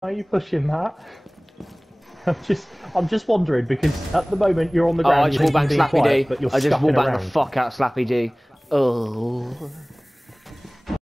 Why are you pushing that? I'm just, I'm just wondering because at the moment you're on the Oh, ground. I just wall bang Slappy quiet, D. But you're I just wall bang the fuck out Slappyd. Oh.